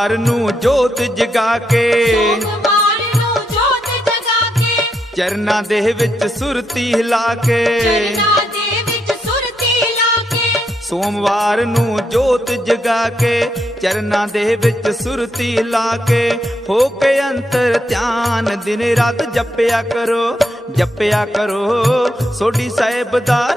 ਸੋਮਵਾਰ ਨੂੰ ਜੋਤ ਜਗਾ ਕੇ। ਸੋਮਵਾਰ ਨੂੰ ਜੋਤ ਜਗਾ ਕੇ। ਚਰਨਾਂ ਦੇ ਵਿੱਚ ਸੁਰਤੀ ਹਿਲਾ ਕੇ। ਚਰਨਾਂ ਦੇ ਵਿੱਚ ਸੁਰਤੀ ਲਾ ਕੇ। ਸੋਮਵਾਰ ਨੂੰ ਜੋਤ ਜਗਾ ਕੇ। ਚਰਨਾਂ ਦੇ ਵਿੱਚ ਸੁਰਤੀ ਲਾ ਕੇ। ਹੋ ਕੇ ਅੰਤਰ ਧਿਆਨ ਦਿਨ ਰਾਤ ਜਪਿਆ ਕਰੋ ਜਪਿਆ ਕਰੋ। ਸੋਢੀ ਸਾਹਿਬ ਦਾ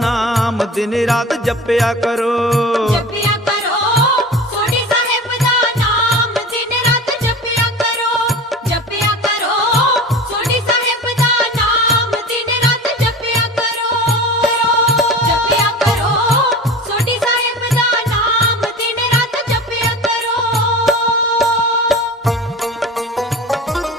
ਨਾਮ ਦਿਨ ਰਾਤ ਜਪਿਆ ਕਰੋ। ਜਪਿਆ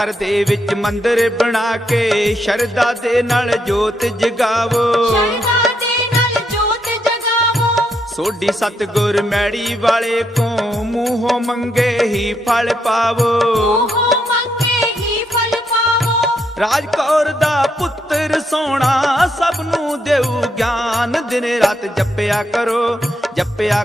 ਘਰ ਦੇ ਵਿੱਚ ਮੰਦਿਰ ਬਣਾ ਕੇ ਸ਼ਰਧਾ ਦੇ ਨਾਲ ਜੋਤ ਜਗਾਵੋ। ਸ਼ਰਧਾ ਦੇ ਨਾਲ ਜੋਤ ਜਗਾਵੋ। ਸੋਢੀ ਸਤਗੁਰ ਮੈੜੀ ਵਾਲੇ ਕੋ ਮੂੰਹੋਂ ਮੰਗੇ ਹੀ ਫਲ ਪਾਵੋ। ਉਹ ਮੰਗੇ ਹੀ ਫਲ ਪਾਵੋ। ਰਾਜ ਕੌਰ ਦਾ ਪੁੱਤਰ ਸੋਹਣਾ ਸਭ ਨੂੰ ਦੇਉ ਗਿਆਨ। ਦਿਨ ਰਾਤ ਜਪਿਆ ਕਰੋ ਜਪਿਆ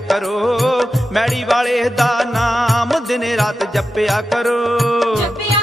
ਕਰੋ। ਮੈੜੀ ਵਾਲੇ ਦਾ ਨਾਮ ਦਿਨ ਰਾਤ ਜਪਿਆ ਕਰੋ। ਜਪਿਆ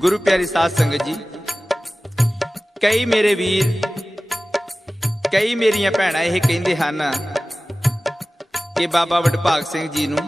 ਗੁਰੂ ਪਿਆਰੀ ਸਾਧ ਸੰਗਤ ਜੀ, ਕਈ ਮੇਰੇ ਵੀਰ, ਕਈ ਮੇਰੀਆਂ ਭੈਣਾਂ ਇਹ ਕਹਿੰਦੇ ਹਨ ਕਿ ਬਾਬਾ ਵਡਭਾਗ ਸਿੰਘ ਜੀ ਨੂੰ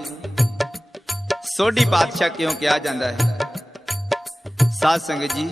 ਸੋਢੀ ਪਾਤਸ਼ਾਹ ਕਿਉਂ ਕਿਹਾ ਜਾਂਦਾ ਹੈ? ਸਾਧ ਸੰਗਤ ਜੀ,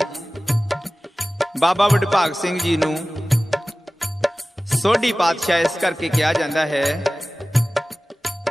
ਬਾਬਾ ਵਡਭਾਗ ਸਿੰਘ ਜੀ ਨੂੰ ਸੋਢੀ ਪਾਤਸ਼ਾਹ ਇਸ ਕਰਕੇ ਕਿਹਾ ਜਾਂਦਾ ਹੈ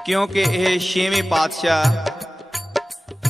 ਕਿਉਂਕਿ ਇਹ ਛੇਵੇਂ ਪਾਤਸ਼ਾਹ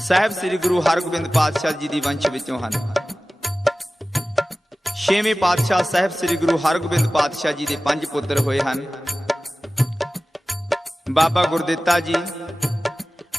ਸਾਹਿਬ ਸ੍ਰੀ ਗੁਰੂ ਹਰਗੋਬਿੰਦ ਪਾਤਸ਼ਾਹ ਜੀ ਦੀ ਵੰਸ਼ ਵਿੱਚੋਂ ਹਨ। ਛੇਵੇਂ ਪਾਤਸ਼ਾਹ ਸਾਹਿਬ ਸ੍ਰੀ ਗੁਰੂ ਹਰਗੋਬਿੰਦ ਪਾਤਸ਼ਾਹ ਜੀ ਦੇ ਪੰਜ ਪੁੱਤਰ ਹੋਏ ਹਨ। ਬਾਬਾ ਗੁਰਦਿੱਤਾ ਜੀ,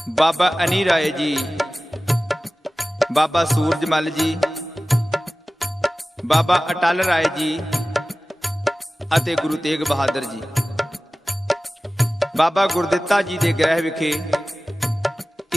ਬਾਬਾ ਅਨੀ ਰਾਏ ਜੀ, ਬਾਬਾ ਸੂਰਜਮਲ ਜੀ, ਬਾਬਾ ਅਟਲ ਰਾਏ ਜੀ ਅਤੇ ਗੁਰੂ ਤੇਗ ਬਹਾਦਰ ਜੀ। ਬਾਬਾ ਗੁਰਦਿੱਤਾ ਜੀ ਦੇ ਗ੍ਰਹਿ ਵਿਖੇ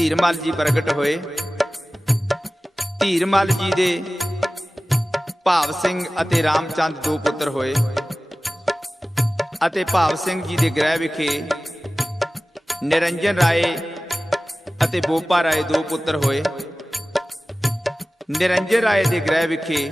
ਧੀਰਮਲ ਜੀ ਪ੍ਰਗਟ ਹੋਏ। ਧੀਰਮਲ ਜੀ ਦੇ ਭਾਵ ਸਿੰਘ ਅਤੇ ਰਾਮਚੰਦ ਦੋ ਪੁੱਤਰ ਹੋਏ ਅਤੇ ਭਾਵ ਸਿੰਘ ਜੀ ਦੇ ਗ੍ਰਹਿ ਵਿਖੇ ਨਿਰੰਜਨ ਰਾਏ ਅਤੇ ਬੋਪਾ ਰਾਏ ਦੋ ਪੁੱਤਰ ਹੋਏ। ਨਿਰੰਜਨ ਰਾਏ ਦੇ ਗ੍ਰਹਿ ਵਿਖੇ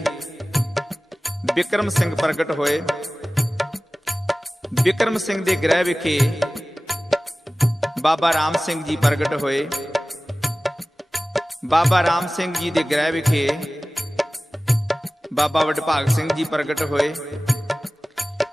ਵਿਕਰਮ ਸਿੰਘ ਪ੍ਰਗਟ ਹੋਏ। ਵਿਕਰਮ ਸਿੰਘ ਦੇ ਗ੍ਰਹਿ ਵਿਖੇ ਬਾਬਾ ਰਾਮ ਸਿੰਘ ਜੀ ਪ੍ਰਗਟ ਹੋਏ। ਬਾਬਾ ਰਾਮ ਸਿੰਘ ਜੀ ਦੇ ਗ੍ਰਹਿ ਵਿਖੇ ਬਾਬਾ ਵਡਭਾਗ ਸਿੰਘ ਜੀ ਪ੍ਰਗਟ ਹੋਏ।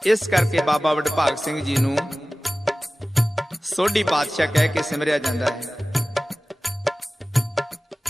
ਇਸ ਕਰਕੇ ਬਾਬਾ ਵਡਭਾਗ ਸਿੰਘ ਜੀ ਨੂੰ ਸੋਢੀ ਪਾਤਸ਼ਾਹ ਕਹਿ ਕੇ ਸਿਮਰਿਆ ਜਾਂਦਾ ਹੈ।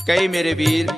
ਕਈ ਮੇਰੇ ਵੀਰ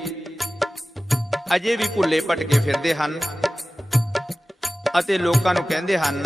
ਅਜੇ ਵੀ ਭੁੱਲੇ ਭਟਕੇ ਫਿਰਦੇ ਹਨ ਅਤੇ ਲੋਕਾਂ ਨੂੰ ਕਹਿੰਦੇ ਹਨ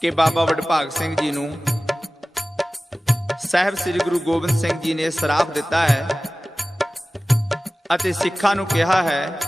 ਕਿ ਬਾਬਾ ਵਡਭਾਗ ਸਿੰਘ ਜੀ ਨੂੰ ਸਾਹਿਬ ਸ੍ਰੀ ਗੁਰੂ ਗੋਬਿੰਦ ਸਿੰਘ ਜੀ ਨੇ ਸਰਾਪ ਦਿੱਤਾ ਹੈ ਅਤੇ ਸਿੱਖਾਂ ਨੂੰ ਕਿਹਾ ਹੈ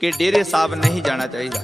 ਕਿ ਡੇਰੇ ਸਾਹਿਬ ਨਹੀਂ ਜਾਣਾ ਚਾਹੀਦਾ।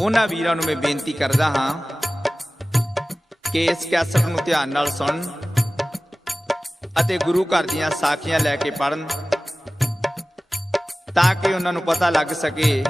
ਉਹਨਾਂ ਵੀਰਾਂ ਨੂੰ ਮੈਂ ਬੇਨਤੀ ਕਰਦਾ ਹਾਂ ਕਿ ਇਸ ਕੈਸਟ ਨੂੰ ਧਿਆਨ ਨਾਲ ਸੁਣਨ ਅਤੇ ਗੁਰੂ ਘਰ ਦੀਆਂ ਸਾਖੀਆਂ ਲੈ ਕੇ ਪੜਨ ਤਾਂ ਕਿ ਉਹਨਾਂ ਨੂੰ ਪਤਾ ਲੱਗ ਸਕੇ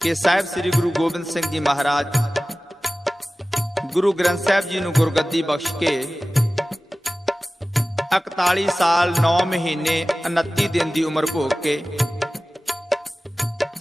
ਕਿ ਸਾਹਿਬ ਸ੍ਰੀ ਗੁਰੂ ਗੋਬਿੰਦ ਸਿੰਘ ਜੀ ਮਹਾਰਾਜ ਗੁਰੂ ਗ੍ਰੰਥ ਸਾਹਿਬ ਜੀ ਨੂੰ ਗੁਰਗੱਦੀ ਬਖਸ਼ ਕੇ 41 ਸਾਲ 9 ਮਹੀਨੇ 29 ਦਿਨ ਦੀ ਉਮਰ ਭੋਗ ਕੇ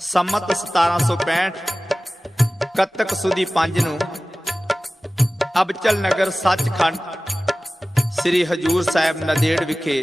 ਸੰਮਤ 1765 ਕੱਤਕ ਸੁਦੀ 5 ਨੂੰ ਅਬਚਲ ਨਗਰ ਸੱਚਖੰਡ ਸ੍ਰੀ ਹਜੂਰ ਸਾਹਿਬ ਨਦੇੜ ਵਿਖੇ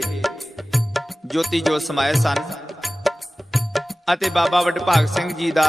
ਜੋਤੀ ਜੋ ਸਮਾਏ ਸਨ ਅਤੇ ਬਾਬਾ ਵਡਭਾਗ ਸਿੰਘ ਜੀ ਦਾ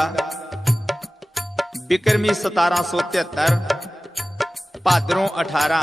ਬਿਕਰਮੀ 1773 ਭਾਦਰੋਂ 18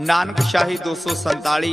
ਨਾਨਕ ਸ਼ਾਹੀ 247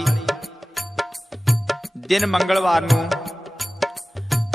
ਦਿਨ ਮੰਗਲਵਾਰ ਨੂੰ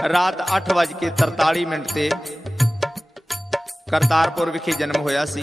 ਰਾਤ 8:43 ਮਿੰਟ ਤੇ ਕਰਤਾਰਪੁਰ ਵਿਖੇ ਜਨਮ ਹੋਇਆ ਸੀ।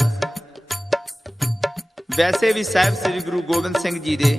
ਵੈਸੇ ਵੀ ਸਾਹਿਬ ਸ੍ਰੀ ਗੁਰੂ ਗੋਬਿੰਦ ਸਿੰਘ ਜੀ ਦੇ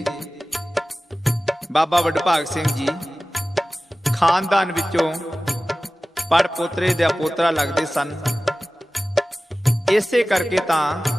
ਬਾਬਾ ਵਡਭਾਗ ਸਿੰਘ ਜੀ ਖਾਨਦਾਨ ਵਿੱਚੋਂ ਪੜ ਪੋਤਰੇ ਦਾ ਪੋਤਰਾ ਲੱਗਦੇ ਸਨ। ਇਸੇ ਕਰਕੇ ਤਾਂ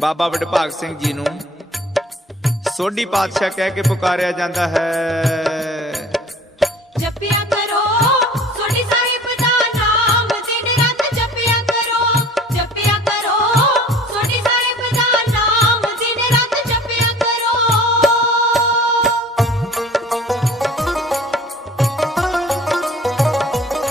ਬਾਬਾ ਵਡਭਾਗ ਸਿੰਘ ਜੀ ਨੂੰ ਸੋਢੀ ਪਾਤਸ਼ਾਹ ਕਹਿ ਕੇ ਪੁਕਾਰਿਆ ਜਾਂਦਾ ਹੈ।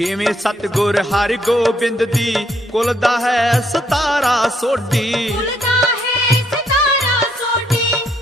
ਛੇਵੇਂ ਸਤਗੁਰ ਹਰਿ ਗੋਬਿੰਦ ਦੀ ਕੁਲ ਦਾ ਹੈ ਸਤਾਰਾ ਸੋਢੀ। ਹੈ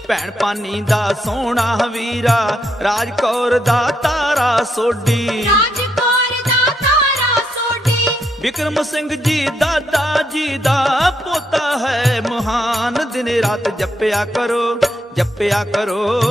ਭੈਣ ਪਾਨੀ ਦਾ ਸੋਹਣਾ ਵੀਰਾ ਰਾਜ ਕੌਰ ਦਾ ਤਾਰਾ ਸੋਢੀ। ਰਾਜ ਕੌਰ ਦਾ ਤਾਰਾ ਸੋਢੀ। ਵਿਕਰਮ ਸਿੰਘ ਜੀ ਦਾਦਾ ਜੀ ਦਾ ਪੋਤਾ ਹੈ ਮਹਾਨ ਦਿਨ ਰਾਤ ਜਪਿਆ ਕਰੋ ਜਪਿਆ ਕਰੋ।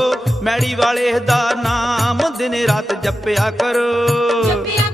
ਮੈੜੀ ਵਾਲੇ ਦਾ ਨਾਮ ਦਿਨ ਰਾਤ ਜਪਿਆ ਕਰੋ। ਜਪਿਆ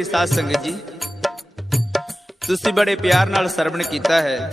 ਪਿਆਰੀ ਸਾਧ ਸੰਗਤ ਜੀ, ਤੁਸੀਂ ਬੜੇ ਪਿਆਰ ਨਾਲ ਸਰਵਣ ਕੀਤਾ ਹੈ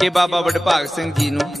ਕਿ ਬਾਬਾ ਵਡਭਾਗ ਸਿੰਘ ਜੀ ਨੂੰ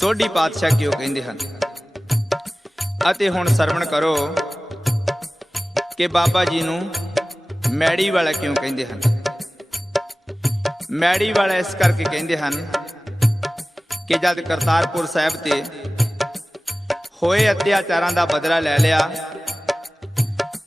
ਸੋਢੀ ਪਾਤਸ਼ਾਹ ਕਿਉਂ ਕਹਿੰਦੇ ਹਨ? ਅਤੇ ਹੁਣ ਸਰਵਣ ਕਰੋ ਕਿ ਬਾਬਾ ਜੀ ਨੂੰ ਮੈੜੀ ਵਾਲਾ ਕਿਉਂ ਕਹਿੰਦੇ ਹਨ? ਮੈੜੀ ਵਾਲਾ ਇਸ ਕਰਕੇ ਕਹਿੰਦੇ ਹਨ ਕਿ ਜਦ ਕਰਤਾਰਪੁਰ ਸਾਹਿਬ ਤੇ ਹੋਏ ਅਤਿਆਚਾਰਾਂ ਦਾ ਬਦਲਾ ਲੈ ਲਿਆ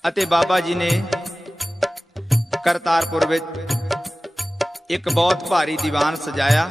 ਅਤੇ ਬਾਬਾ ਜੀ ਨੇ ਕਰਤਾਰਪੁਰ ਵਿੱਚ ਇੱਕ ਬਹੁਤ ਭਾਰੀ ਦੀਵਾਨ ਸਜਾਇਆ।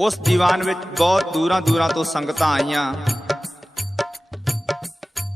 ਉਸ ਦੀਵਾਨ ਵਿੱਚ ਬਹੁਤ ਦੂਰਾਂ ਦੂਰਾਂ ਤੋਂ ਸੰਗਤਾਂ ਆਈਆਂ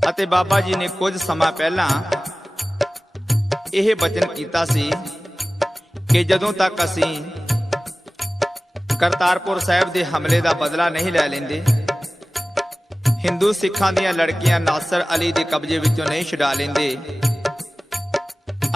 ਅਤੇ ਬਾਬਾ ਜੀ ਨੇ ਕੁਝ ਸਮਾਂ ਪਹਿਲਾਂ ਇਹ ਬਚਨ ਕੀਤਾ ਸੀ ਕਿ ਜਦੋਂ ਤੱਕ ਅਸੀਂ ਕਰਤਾਰਪੁਰ ਸਾਹਿਬ ਦੇ ਹਮਲੇ ਦਾ ਬਦਲਾ ਨਹੀਂ ਲੈ ਲੈਂਦੇ ਹਿੰਦੂ ਸਿੱਖਾਂ ਦੀਆਂ ਲੜਕੀਆਂ ਨਾਸਰ ਅਲੀ ਦੇ ਕਬਜ਼ੇ ਵਿੱਚੋਂ ਨਹੀਂ ਛੁਡਾ ਲੈਂਦੇ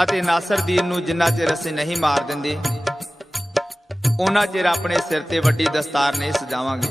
ਅਤੇ ਨਾਸਰ ਦੀਨ ਨੂੰ ਜਿੰਨਾ ਚਿਰ ਅਸੀਂ ਨਹੀਂ ਮਾਰ ਦਿੰਦੇ, ਉਹਨਾਂ ਚਿਰ ਆਪਣੇ ਸਿਰ ਤੇ ਵੱਡੀ ਦਸਤਾਰ ਨਹੀਂ ਸਜਾਵਾਂਗੇ।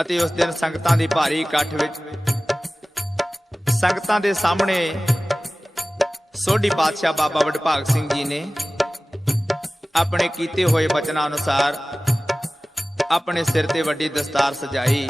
ਅਤੇ ਉਸ ਦਿਨ ਸੰਗਤਾਂ ਦੀ ਭਾਰੀ ਇਕੱਠ ਵਿੱਚ ਸੰਗਤਾਂ ਦੇ ਸਾਹਮਣੇ ਸੋਢੀ ਪਾਤਸ਼ਾਹ ਬਾਬਾ ਵਡਭਾਗ ਸਿੰਘ ਜੀ ਨੇ ਆਪਣੇ ਕੀਤੇ ਹੋਏ ਬਚਨਾਂ ਅਨੁਸਾਰ ਆਪਣੇ ਸਿਰ ਤੇ ਵੱਡੀ ਦਸਤਾਰ ਸਜਾਈ।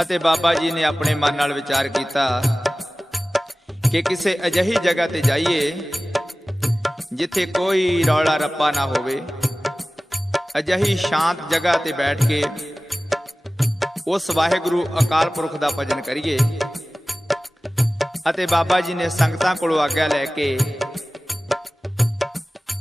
ਅਤੇ ਬਾਬਾ ਜੀ ਨੇ ਆਪਣੇ ਮਨ ਨਾਲ ਵਿਚਾਰ ਕੀਤਾ ਕਿ ਕਿਸੇ ਅਜਿਹੀ ਜਗ੍ਹਾ ਤੇ ਜਾਈਏ ਜਿੱਥੇ ਕੋਈ ਰੌਲਾ ਰੱਪਾ ਨਾ ਹੋਵੇ, ਅਜਿਹੀ ਸ਼ਾਂਤ ਜਗ੍ਹਾ ਤੇ ਬੈਠ ਕੇ ਉਸ ਵਾਹਿਗੁਰੂ ਅਕਾਲ ਪੁਰਖ ਦਾ ਭਜਨ ਕਰੀਏ। ਅਤੇ ਬਾਬਾ ਜੀ ਨੇ ਸੰਗਤਾਂ ਕੋਲੋਂ ਆਗਿਆ ਲੈ ਕੇ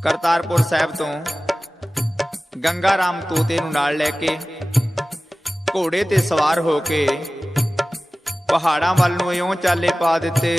ਕਰਤਾਰਪੁਰ ਸਾਹਿਬ ਤੋਂ ਗੰਗਾ ਰਾਮ ਤੋਤੇ ਨੂੰ ਨਾਲ ਲੈ ਕੇ ਘੋੜੇ ਤੇ ਸਵਾਰ ਹੋ ਕੇ ਪਹਾੜਾਂ ਵੱਲ ਨੂੰ ਇਉਂ ਚਾਲੇ ਪਾ ਦਿੱਤੇ।